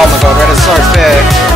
Oh my god, Reddit so sick.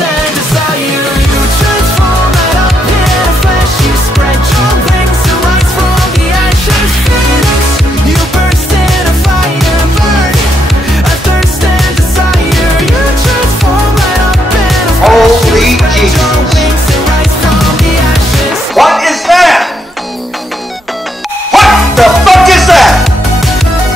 understand.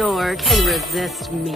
door can resist me.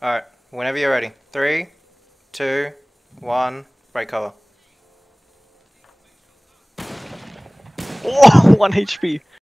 Alright, whenever you're ready. Three, two, one, break cover. Oh, one HP.